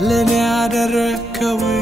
ለእኔ ያደረግከውን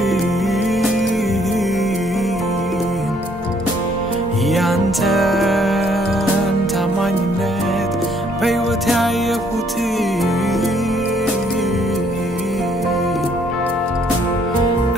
ያንተን ታማኝነት በሕይወት ያየሁት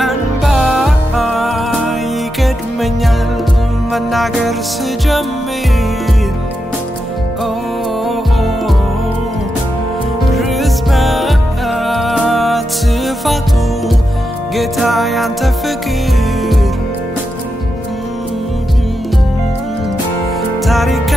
እንባ ይቀድመኛል መናገር ስጀምር ያንተ ፍቅር ታሪክ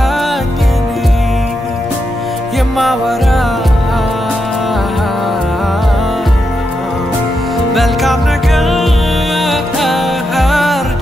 አለኝ የማወራ መልካም ነገር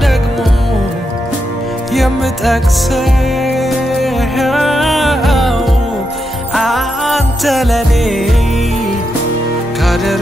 ደግሞ የምጠቅሰው አንተ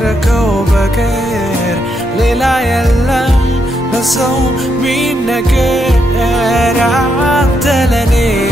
ركو بكير ليلة يلم نصو مين نكير. عبتلني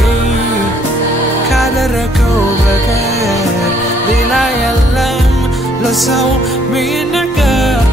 كان ركو بكير ليلة يلم نصو مين نكير.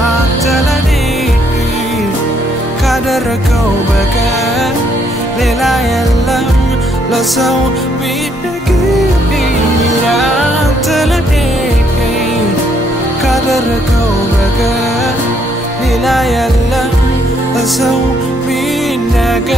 عبتلني كان ركو بكير ليلة يلم نصو مين نكير غيرك وبكاء للعيال أسوء من نجاة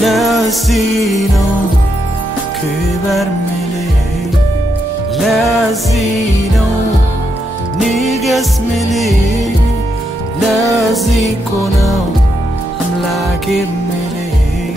لازينو كبر ملي لازينو نيجس ملي لازيكونو أملاك ملي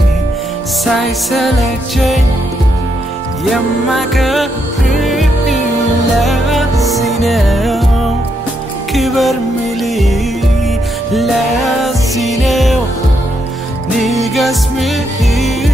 سايسالك جاي يمك لا سيناو كبر ملي لا سيناو نيجاس مهي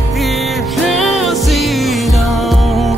حزيناو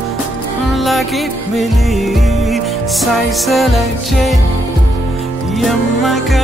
لكن ملي سايسلك يمك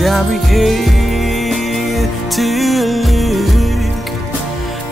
Exaggerheterlik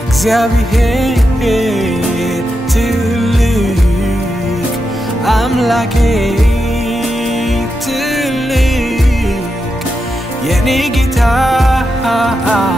Exaggerheterlik I'm like heterlik Yeni gitarlik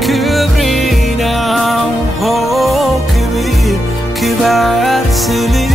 Kübrina o kibir Kibersilik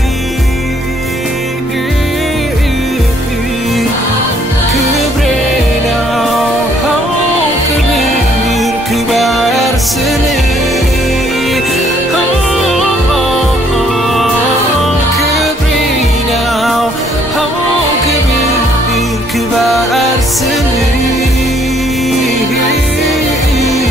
思念。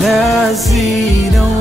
ለዚህ ነው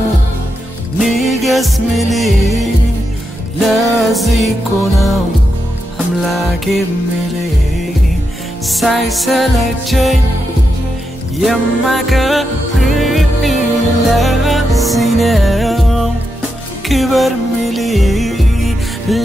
ንገስ ምል ለዚህ እኮ ነው አምላኬ ምል ሳይሰለቸኝ የማከብር ለዚህ ነው ክበር ምል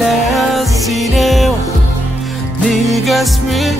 ለዚህ ነው ንገስ ምል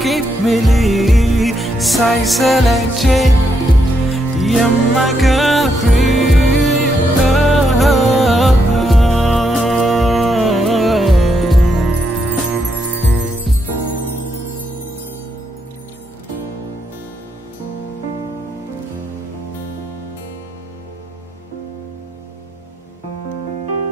ki mili sai selache yamma ka free